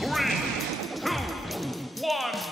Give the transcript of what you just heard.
Three, two, one.